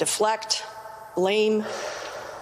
deflect, blame,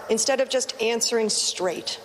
instead of just answering straight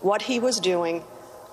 what he was doing,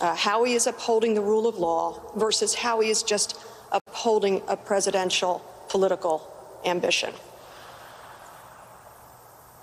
uh, how he is upholding the rule of law versus how he is just upholding a presidential political ambition.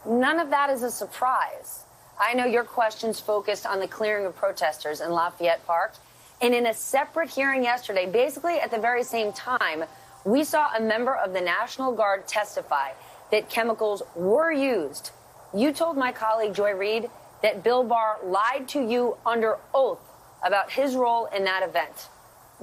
None of that is a surprise. I know your questions focused on the clearing of protesters in Lafayette Park. And in a separate hearing yesterday, basically at the very same time, we saw a member of the National Guard testify that chemicals were used. You told my colleague Joy Reid that Bill Barr lied to you under oath about his role in that event.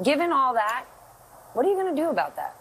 Given all that, what are you going to do about that?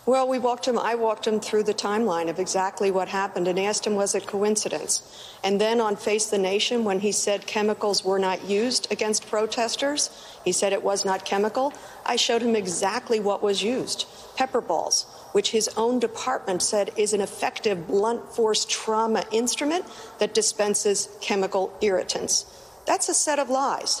Well, we walked him, I walked him through the timeline of exactly what happened and asked him, was it coincidence? And then on Face the Nation, when he said chemicals were not used against protesters, he said it was not chemical. I showed him exactly what was used pepper balls, which his own department said is an effective blunt force trauma instrument that dispenses chemical irritants. That's a set of lies.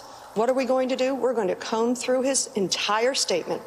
What are we going to do? We're going to comb through his entire statement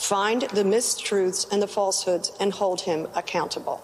find the mistruths and the falsehoods, and hold him accountable.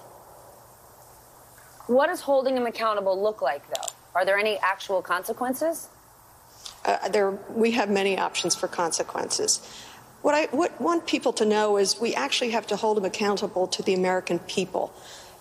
What does holding him accountable look like, though? Are there any actual consequences? Uh, there, we have many options for consequences. What I what want people to know is we actually have to hold him accountable to the American people.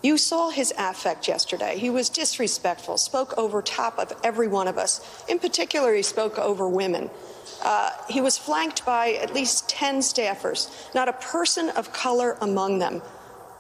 You saw his affect yesterday. He was disrespectful, spoke over top of every one of us. In particular, he spoke over women. Uh, he was flanked by at least 10 staffers, not a person of color among them.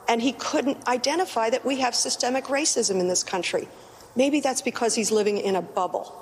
And he couldn't identify that we have systemic racism in this country. Maybe that's because he's living in a bubble.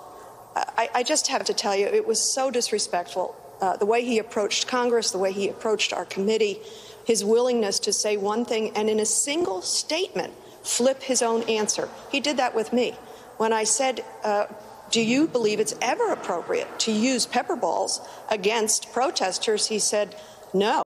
I, I just have to tell you, it was so disrespectful. Uh, the way he approached Congress, the way he approached our committee, his willingness to say one thing and in a single statement flip his own answer. He did that with me. When I said, uh, do you believe it's ever appropriate to use pepper balls against protesters? He said, no.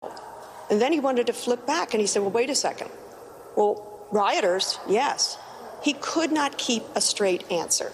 And then he wanted to flip back and he said, well, wait a second. Well, rioters, yes. He could not keep a straight answer.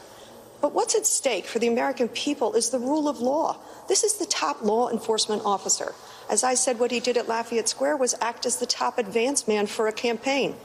But what's at stake for the American people is the rule of law. This is the top law enforcement officer. As I said, what he did at Lafayette Square was act as the top advance man for a campaign.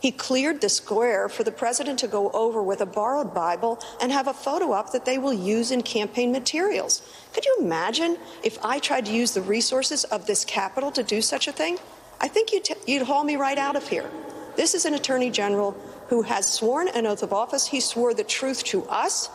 He cleared the square for the president to go over with a borrowed Bible and have a photo op that they will use in campaign materials. Could you imagine if I tried to use the resources of this Capitol to do such a thing? I think you'd, you'd haul me right out of here. This is an attorney general who has sworn an oath of office. He swore the truth to us.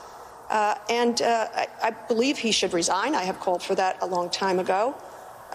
Uh, and uh, I, I, believe he should resign. I have called for that a long time ago.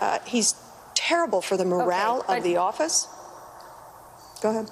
Uh, he's terrible for the morale okay, of the office. Go ahead.